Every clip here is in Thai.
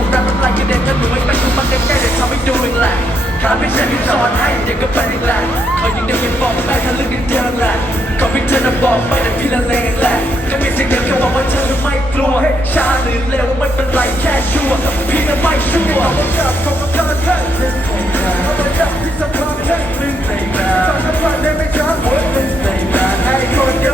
อนเช้นๆผมรับน้ำลายกระเด็นกันหนูไม่ไปดูมันเด็กแก่เด็กทำให้ดูอีกแหละขาไม่ใช่พี่สอนให้เด็กก็เป็นอีกแหละเขายังเดียวยังบอกแม่ทะลึ่งกันเดิมแหละก็พี่เธอจะบอกไม่แต่พี่ละเลงแหละจะมีสิ่งเดียวแค่บอกว่าเธอไม่กลัวช้าหรือเร็วไม่เป็นไรแค่ชั่วพี่น่ะไม่ชั่ว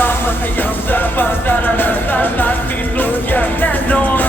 ตามมาขยับตาปาตาลาลาตาลามีลุ้นอย่างแน่นอน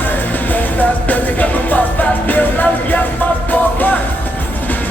แต่เดินจะกลับมาบอกแป๊บเดียวแล้วยังมาบอกว่า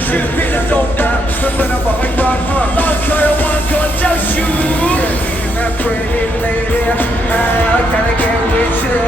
ชื่อพี่จะโด่งดัง เพื่อนๆบอกให้ฟังฮะ ต้องเคยวันคนเจ้าชู้ That pretty lady, I gotta get with you.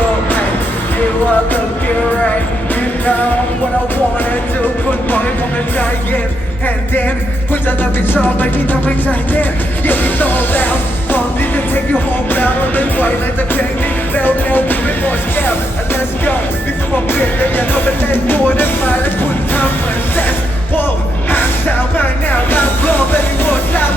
You are the right. You know what I wanna do. คุณบอกให้ผมเป็นใจเย็น and then คุณจะรับผิดชอบไปที่ทำให้ใจเย็นยังไม่โต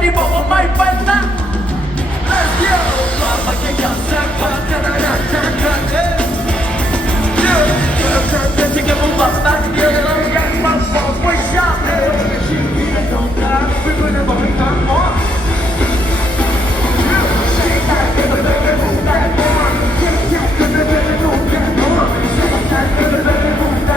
ย็นๆไม่ได้บอกว่าไม่เป็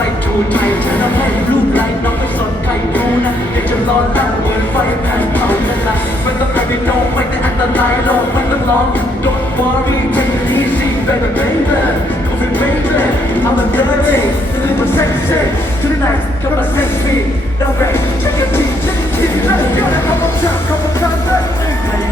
ใส่ถูไทยเธอทำให้รูปไล่น้องไม่สนใครรู้นะอยากจะรอแล้วเปิดไฟแผ่นเผานั่นละไม่ต้องให้ไปโน้ไม่แต่อันตรายหรอกไม่ต้องร้อง Don't worry take it easy baby baby Cause baby I'm a dirty a little sexy tonight come on sexy now baby check it check it check it let's go เขาบอกจับเขาบอกจับเลย Baby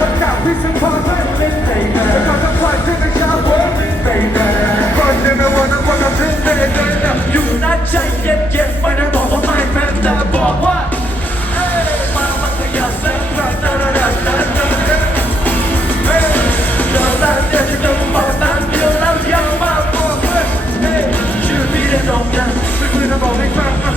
ประกาศพิเศษพอเลย baby แล้วก็จะปล่อยเพลงใน